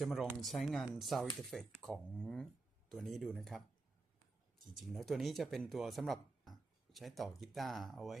จะมาลองใช้งาน Sound Interface ของตัวนี้ดูนะครับ จริงๆ แล้วตัวนี้จะเป็นตัวสำหรับใช้ต่อกีตาร์เอาไว้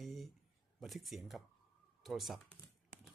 บันทึกเสียงกับโทรศัพท์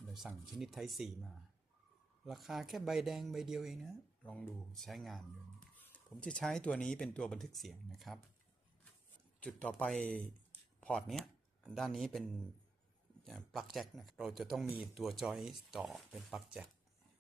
โดยสั่งชนิด Type C มา ราคาแค่ใบแดงใบเดียวเองนะ ลองดูใช้งานดู ผมจะใช้ตัวนี้เป็นตัวบันทึกเสียงนะครับ จุดต่อไปพอร์ตเนี้ยด้านนี้เป็นปลั๊กแจ็คนะครับเราจะต้องมีตัวจอยต่อเป็นปลั๊กแจ็ค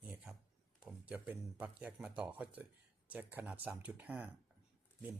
นี่ครับ ผมจะเป็นปลั๊กแจ็คมาต่อเขาจะแจ็คขนาด 3.5 มิล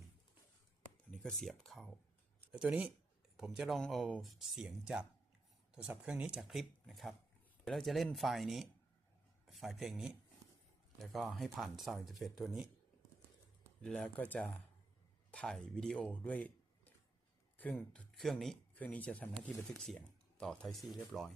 ตัวนี้ก็เสียบเข้า แล้วตัวนี้ผมจะลองเอาเสียงจากโทรศัพท์เครื่องนี้จากคลิปนะครับแล้วจะเล่นไฟล์นี้ ไฟล์เพลงนี้ แล้วก็ให้ผ่าน Sound Interface ตัวนี้ แล้วก็จะถ่ายวิดีโอด้วยเครื่องเครื่องนี้ เครื่องนี้จะทำหน้าที่บันทึกเสียงต่อ Type C เรียบร้อย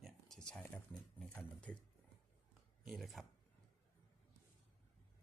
เนี่ยจะใช้แอปนี้ในการบันทึก นี่เลยครับ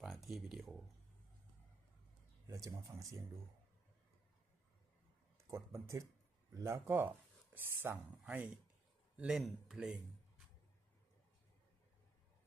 ปาที่วิดีโอ เราจะมาฟังเสียงดู กดบันทึกแล้วก็สั่งให้เล่นเพลง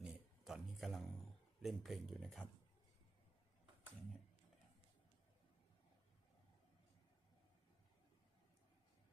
นี่ ตอนนี้กำลังเล่นเพลงอยู่นะครับอย่างเงี้ย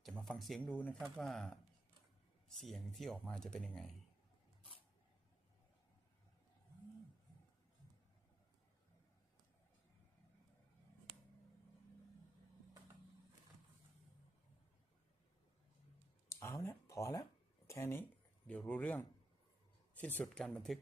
จะมาฟังเสียงดูนะครับว่าเสียงที่ออกมาจะเป็นยังไง เอาละพอแล้ว แค่นี้ เดี๋ยวรู้เรื่อง สิ้นสุดการบันทึก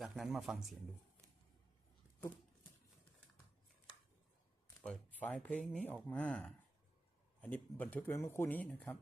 จากนั้นมาฟังเสียงดูปุ๊บเปิดไฟล์เพลงนี้ออกมา อันนี้บันทึกไว้เมื่อคู่นี้นะครับ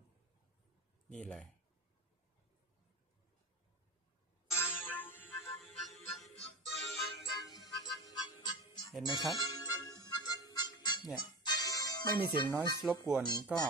นี่เลยเห็นไหมครับ เนี่ย ไม่มีเสียงน้อยรบกวนก็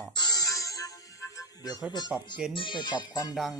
เดี๋ยวค่อยไปปรับเกณฑ์ไปปรับความดัง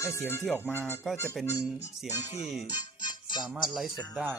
ให้เสียงที่ออกมาก็จะเป็นเสียงที่สามารถไลฟ์สดได้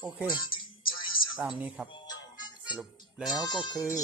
โอเค ตามนี้ครับ สรุปแล้วก็คือ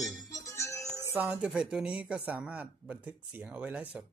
Sound Interface ตัวนี้ก็สามารถบันทึกเสียงเอาไว้ไลฟ์สด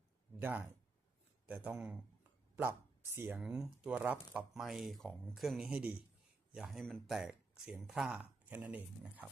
ได้ แต่ต้องปรับเสียงตัวรับปรับไมค์ของเครื่องนี้ให้ดี อย่าให้มันแตกเสียงพร่าแค่นั้นเองนะครับ